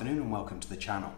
afternoon and welcome to the channel.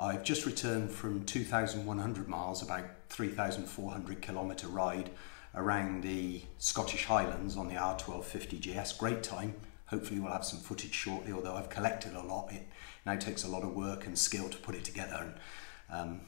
I've just returned from 2,100 miles, about 3,400 kilometre ride around the Scottish Highlands on the R1250 GS. Great time. Hopefully we'll have some footage shortly, although I've collected a lot. It now takes a lot of work and skill to put it together. And um,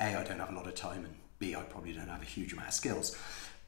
A, I don't have a lot of time, and B, I probably don't have a huge amount of skills.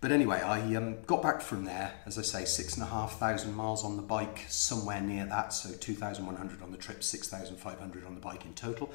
But anyway, I um, got back from there, as I say, six and a half thousand miles on the bike, somewhere near that. So 2,100 on the trip, 6,500 on the bike in total.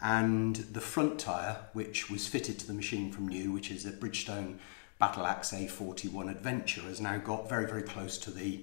And the front tyre, which was fitted to the machine from new, which is a Bridgestone Battlaxe A41 Adventure, has now got very, very close to the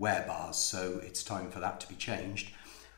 wear bars. So it's time for that to be changed.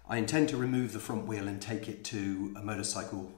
I intend to remove the front wheel and take it to a motorcycle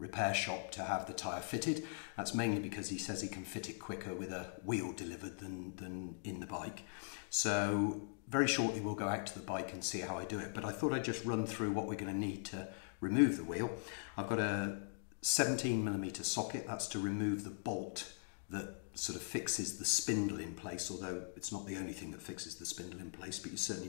repair shop to have the tyre fitted. That's mainly because he says he can fit it quicker with a wheel delivered than, than in the bike. So very shortly we'll go out to the bike and see how I do it. But I thought I'd just run through what we're going to need to remove the wheel. I've got a 17 millimeter socket, that's to remove the bolt that sort of fixes the spindle in place, although it's not the only thing that fixes the spindle in place, but you certainly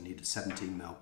need a 17 mil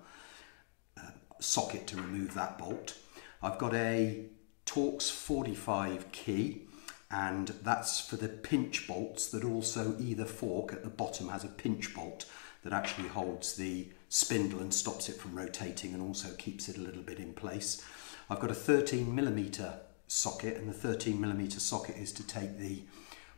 uh, socket to remove that bolt. I've got a Torx 45 key and that's for the pinch bolts that also either fork at the bottom has a pinch bolt that actually holds the spindle and stops it from rotating and also keeps it a little bit in place. I've got a 13 millimeter socket and the 13 millimeter socket is to take the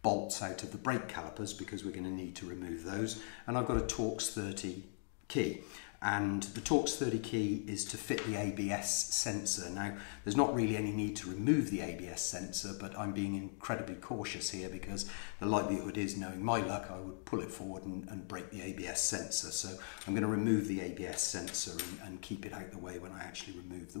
bolts out of the brake calipers because we're going to need to remove those and I've got a Torx 30 key and the Torx 30 key is to fit the ABS sensor. Now, there's not really any need to remove the ABS sensor, but I'm being incredibly cautious here because the likelihood is, knowing my luck, I would pull it forward and, and break the ABS sensor. So I'm going to remove the ABS sensor and, and, keep it out the way when I actually remove the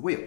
wheel.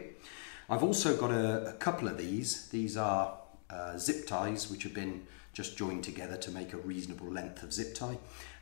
I've also got a, a couple of these. These are uh, zip ties, which have been just joined together to make a reasonable length of zip tie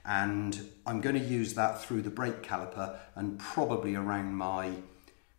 and I'm going to use that through the brake caliper and probably around my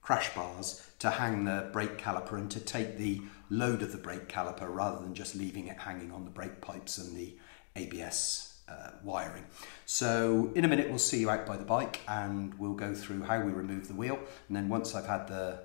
crash bars to hang the brake caliper and to take the load of the brake caliper rather than just leaving it hanging on the brake pipes and the ABS uh, wiring. So in a minute we'll see you out by the bike and we'll go through how we remove the wheel and then once I've had the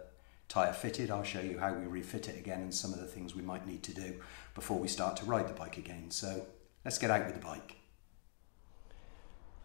tyre fitted I'll show you how we refit it again and some of the things we might need to do before we start to ride the bike again. So let's get out with the bike.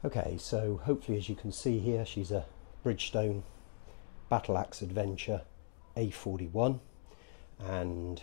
Okay, so hopefully as you can see here, she's a Bridgestone Battlaxe Adventure A41 and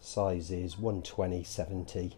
size is 120 70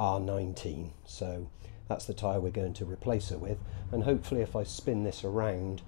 R19 so that's the tyre we're going to replace her with and hopefully if I spin this around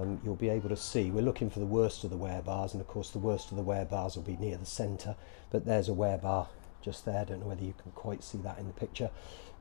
um, you'll be able to see. We're looking for the worst of the wear bars and of course the worst of the wear bars will be near the centre but there's a wear bar just there. I don't know whether you can quite see that in the picture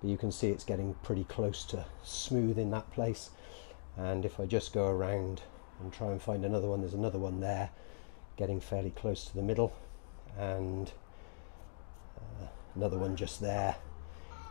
but you can see it's getting pretty close to smooth in that place. And if I just go around and try and find another one there's another one there getting fairly close to the middle. And uh, another one just there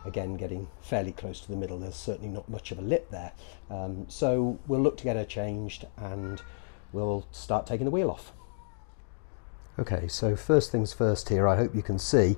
again getting fairly close to the middle. There's certainly not much of a lip there. Um, so we'll look to get her changed and we'll start taking the wheel off Okay, so first things first here, I hope you can see.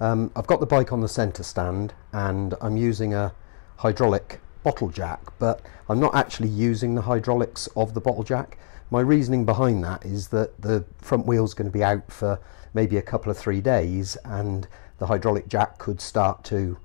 Um, I've got the bike on the centre stand and I'm using a hydraulic bottle jack, but I'm not actually using the hydraulics of the bottle jack. My reasoning behind that is that the front wheel's going to be out for maybe a couple of three days and the hydraulic jack could start to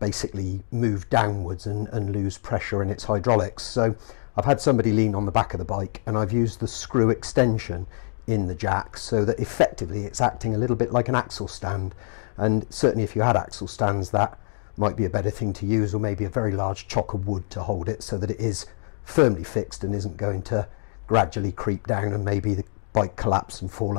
basically move downwards and, and lose pressure in its hydraulics. So I've had somebody lean on the back of the bike and I've used the screw extension in the jack so that effectively it's acting a little bit like an axle stand and certainly if you had axle stands that might be a better thing to use or maybe a very large chock of wood to hold it so that it is firmly fixed and isn't going to gradually creep down and maybe the bike collapse and fall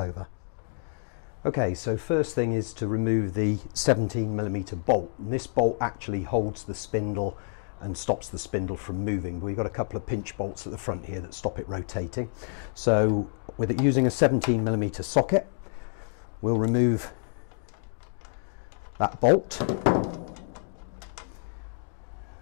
over. Okay, so first thing is to remove the 17 millimeter bolt. And this bolt actually holds the spindle and stops the spindle from moving. We've got a couple of pinch bolts at the front here that stop it rotating. So with it using a 17 millimeter socket, we'll remove that bolt.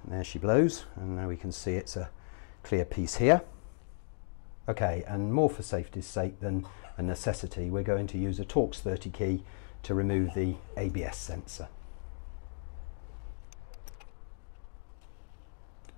And there she blows, and now we can see it's a clear piece here. Okay, and more for safety's sake than a necessity, we're going to use a Torx 30 key to remove the ABS sensor.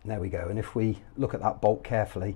There we go, and if we look at that bolt carefully,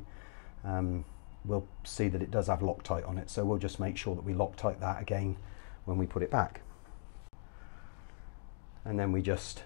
um, we'll see that it does have Loctite on it. So we'll just make sure that we Loctite that again when we put it back. And then we just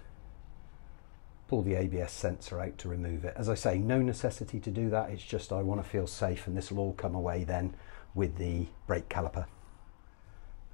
pull the ABS sensor out to remove it. As I say, no necessity to do that. It's just I want to feel safe and this will all come away then with the brake caliper.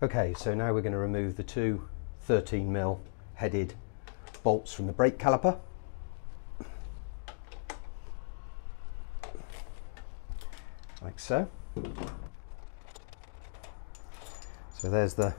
Okay, so now we're going to remove the two 13 mil headed bolts from the brake caliper. Like so. So there's the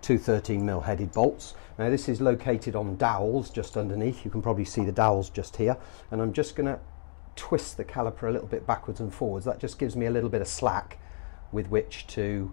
two 13 mil headed bolts. Now this is located on dowels just underneath. You can probably see the dowels just here. And I'm just going to twist the caliper a little bit backwards and forwards. That just gives me a little bit of slack with which to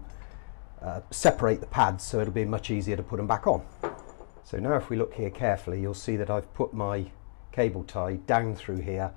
uh, separate the pads so it'll be much easier to put them back on. So now if we look here carefully, you'll see that I've put my cable tie down through here,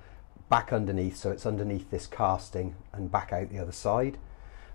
back underneath, so it's underneath this casting and back out the other side.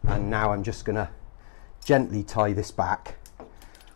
And now I'm just gonna gently tie this back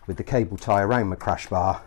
with the cable tie around my crash bar.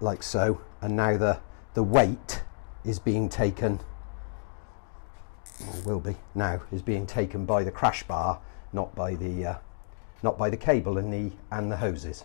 Like so. And now the the weight is being taken or will be now is being taken by the crash bar not by the uh, not by the cable and the and the hoses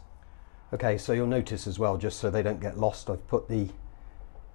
okay so you'll notice as well just so they don't get lost I've put the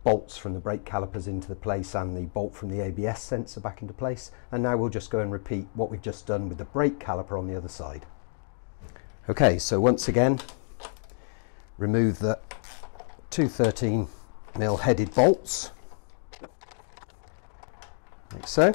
bolts from the brake calipers into the place and the bolt from the ABS sensor back into place. And now we'll just go and repeat what we've just done with the brake caliper on the other side. Okay so once again remove the two 13 mil headed bolts. Like so.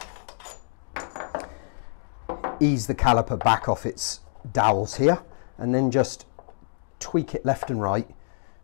Ease the caliper back off its dowels here and then just tweak it left and right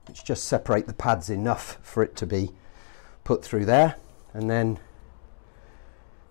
which just separate the pads enough for it to be put through there. And then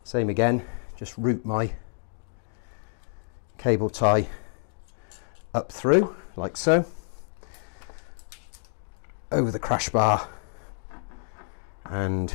same again just route my cable tie up through like so over the crash bar and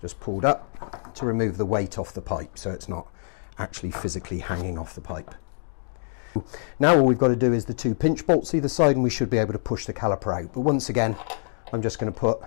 just pulled up to remove the weight off the pipe so it's not actually physically hanging off the pipe. Now all we've got to do is the two pinch bolts either side and we should be able to push the caliper out. But once again, I'm just going to put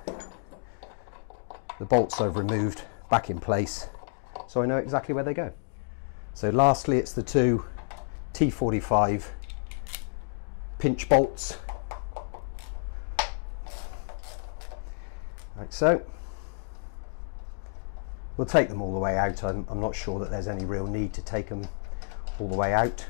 the bolts I've removed back in place so I know exactly where they go. So lastly, it's the two T45 pinch bolts like so. We'll take them all the way out. I'm, I'm not sure that there's any real need to take them all the way out.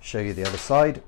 Show you the other side.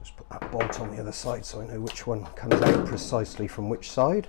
Just put that bolt on the other side so I know which one comes out precisely from which side.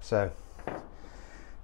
So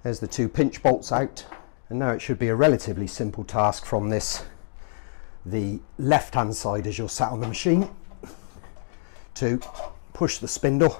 there's the two pinch bolts out and now it should be a relatively simple task from this the left hand side as you're sat on the machine to push the spindle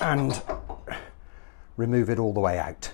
and remove it all the way out.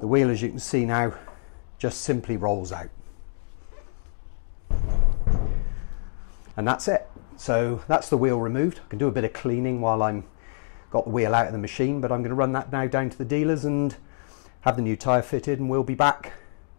The wheel, as you can see now, just simply rolls out. And that's it. So that's the wheel removed. I can do a bit of cleaning while I'm got the wheel out of the machine, but I'm going to run that now down to the dealers and have the new tyre fitted and we'll be back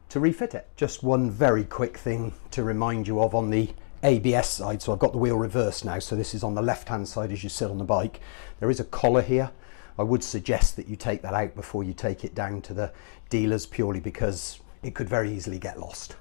to refit it. Just one very quick thing to remind you of on the ABS side, so I've got the wheel reversed now, so this is on the left hand side as you sit on the bike. There is a collar here. I would suggest that you take that out before you take it down to the dealers purely because it could very easily get lost.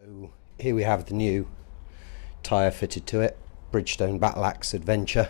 So here we have the new tyre fitted to it, Bridgestone Battlaxe Adventure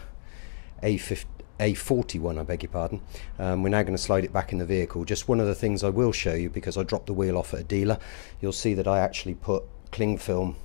A50, a41, I beg your pardon. Um, we're now going to slide it back in the vehicle. Just one of the things I will show you because I dropped the wheel off at a dealer, you'll see that I actually put cling film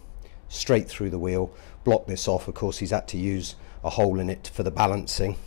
straight through the wheel, block this off. Of course, he's had to use a hole in it for the balancing.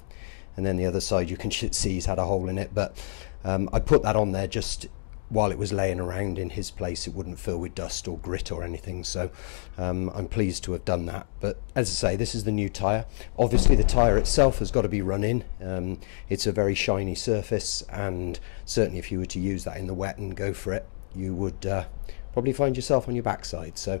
And then the other side, you can see he's had a hole in it. But um, I put that on there just while it was laying around in his place, it wouldn't fill with dust or grit or anything. So um, I'm pleased to have done that. But as I say, this is the new tyre. Obviously, the tyre itself has got to be run in. Um, it's a very shiny surface, and certainly if you were to use that in the wet and go for it, you would uh, probably find yourself on your backside. So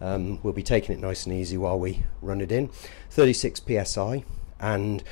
um, we'll be taking it nice and easy while we run it in. 36 psi, and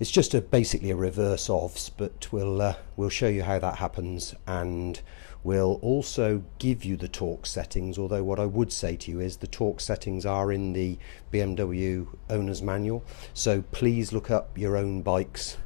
it's just a basically a reverse OVS, but we'll uh, we'll show you how that happens and we'll also give you the torque settings although what I would say to you is the torque settings are in the BMW owner's manual. So please look up your own bike's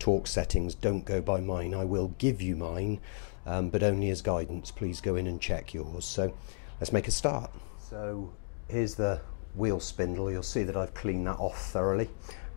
torque settings. Don't go by mine. I will give you mine um, but only as guidance. Please go in and check yours. So let's make a start. So here's the wheel spindle. You'll see that I've cleaned that off thoroughly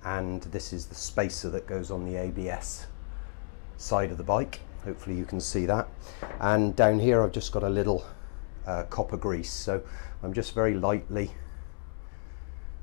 and this is the spacer that goes on the ABS side of the bike. Hopefully you can see that. And down here I've just got a little uh, copper grease. So I'm just very lightly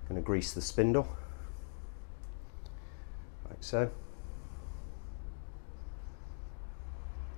going to grease the spindle like so.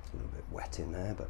It's a little bit wet in there but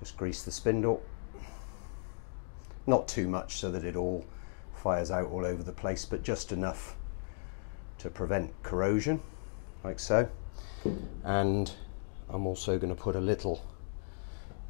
just grease the spindle. Not too much so that it all fires out all over the place but just enough to prevent corrosion like so. And I'm also going to put a little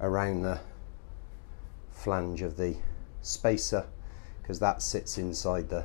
around the flange of the spacer because that sits inside the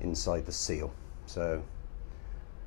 inside the seal. So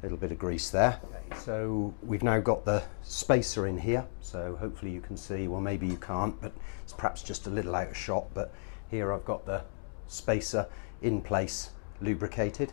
a little bit of grease there. Okay, so we've now got the spacer in here. So hopefully you can see well maybe you can't but it's perhaps just a little out of shot but here I've got the spacer in place lubricated.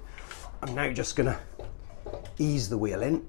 I'm now just going to ease the wheel in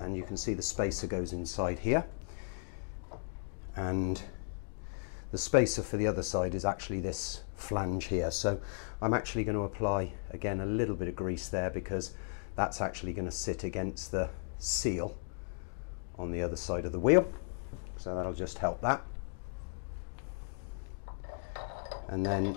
and you can see the spacer goes inside here. And the spacer for the other side is actually this flange here. So I'm actually going to apply again a little bit of grease there because that's actually going to sit against the seal on the other side of the wheel. So that'll just help that. And then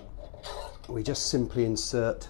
we just simply insert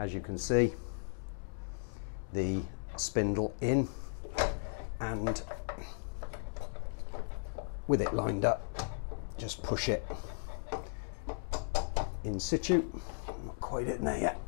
as you can see the spindle in and with it lined up just push it in situ. Not quite in there yet.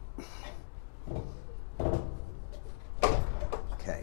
Okay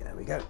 there we go.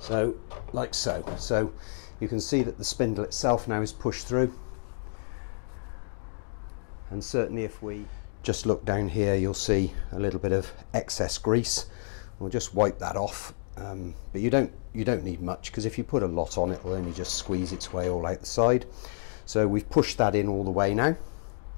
So like so. So you can see that the spindle itself now is pushed through and certainly if we just look down here you'll see a little bit of excess grease. We'll just wipe that off. Um, but you don't you don't need much because if you put a lot on it will only just squeeze its way all out the side. So we've pushed that in all the way now.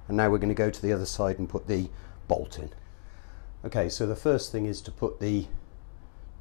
And now we're going to go to the other side and put the bolt in. Okay so the first thing is to put the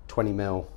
20 mil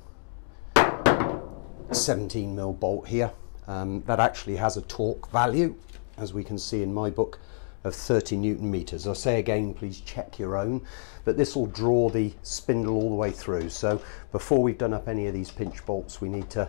17 mil bolt here. Um, that actually has a torque value as we can see in my book of 30 newton meters. I'll say again, please check your own, but this will draw the spindle all the way through. So before we've done up any of these pinch bolts, we need to,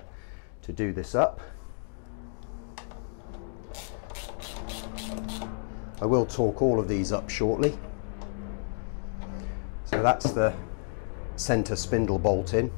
to do this up. I will torque all of these up shortly. So that's the center spindle bolt in.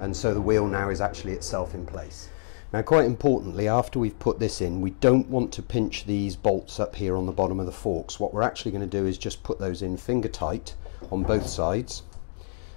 And so the wheel now is actually itself in place. Now quite importantly, after we've put this in, we don't want to pinch these bolts up here on the bottom of the forks. What we're actually going to do is just put those in finger tight on both sides.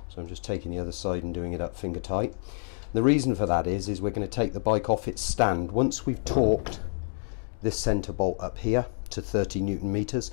So I'm just taking the other side and doing it up finger tight. The reason for that is, is we're going to take the bike off its stand. Once we've torqued this center bolt up here to 30 newton meters,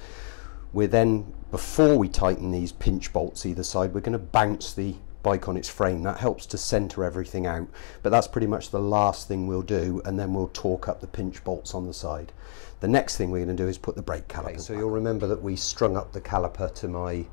we're then, before we tighten these pinch bolts either side, we're going to bounce the bike on its frame. That helps to center everything out. But that's pretty much the last thing we'll do and then we'll torque up the pinch bolts on the side. The next thing we're going to do is put the brake caliper. Okay, so you'll remember that we strung up the caliper to my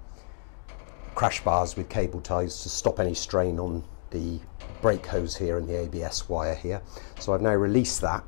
crash bars with cable ties to stop any strain on the brake hose here and the ABS wire here. So I've now released that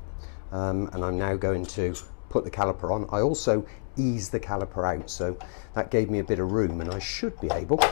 um, and I'm now going to put the caliper on. I also ease the caliper out so that gave me a bit of room and I should be able,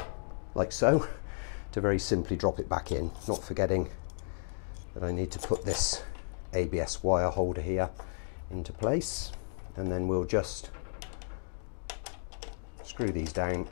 like so, to very simply drop it back in, not forgetting that I need to put this ABS wire holder here into place and then we'll just screw these down.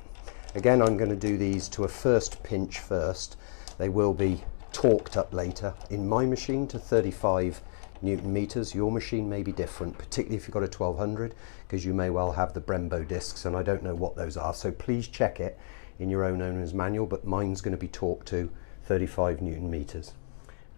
Again, I'm going to do these to a first pinch first. They will be torqued up later. In my machine to 35 newton meters, your machine may be different, particularly if you've got a 1200, because you may well have the Brembo discs and I don't know what those are. So please check it in your own owner's manual, but mine's going to be torqued to 35 newton meters.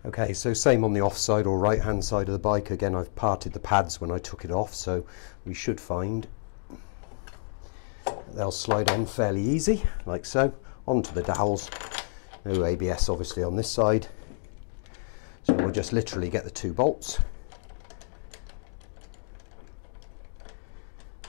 Okay, so same on the off side or right hand side of the bike. Again, I've parted the pads when I took it off, so we should find they'll slide on fairly easy, like so, onto the dowels. No ABS obviously on this side. So we'll just literally get the two bolts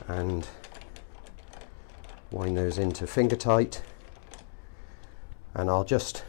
and wind those into finger tight. And I'll just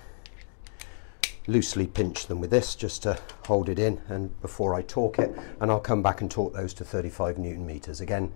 loosely pinch them with this just to hold it in and before I torque it. And I'll come back and torque those to 35 newton meters. Again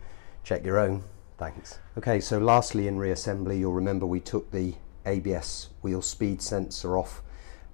check your own. Thanks. Okay so lastly in reassembly you'll remember we took the ABS wheel speed sensor off.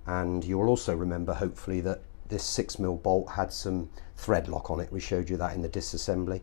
And you'll also remember hopefully that this 6 mil bolt had some thread lock on it. We showed you that in the disassembly.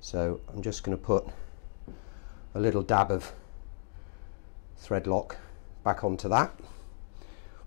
So I'm just going to put a little dab of thread lock back onto that.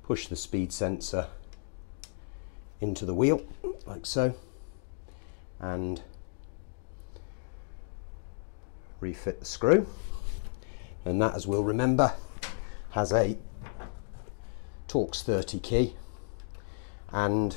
Push the speed sensor into the wheel like so and refit the screw. And that as we'll remember has a Torx 30 key. And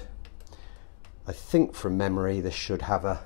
I think from memory this should have a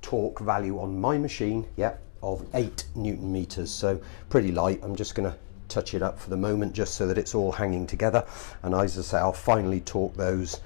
torque value on my machine. Yeah of 8 newton meters so pretty light I'm just going to touch it up for the moment just so that it's all hanging together and as I say I'll finally torque those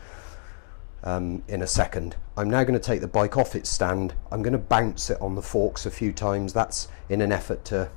um, in a second. I'm now going to take the bike off its stand. I'm going to bounce it on the forks a few times. That's in an effort to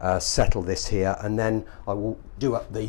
uh, settle this here and then I will do up the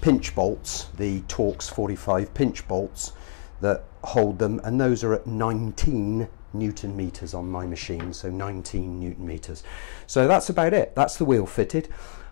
pinch bolts, the Torx 45 pinch bolts that hold them and those are at 19 newton meters on my machine so 19 newton meters. So that's about it. That's the wheel fitted.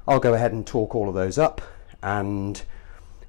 I'll go ahead and torque all of those up and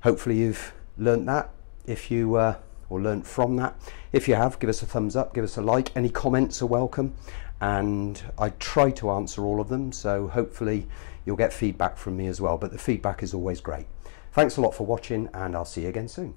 hopefully you've learnt that. If you uh, or learnt from that. If you have give us a thumbs up give us a like. Any comments are welcome and I try to answer all of them so hopefully you'll get feedback from me as well. But the feedback is always great. Thanks a lot for watching and I'll see you again soon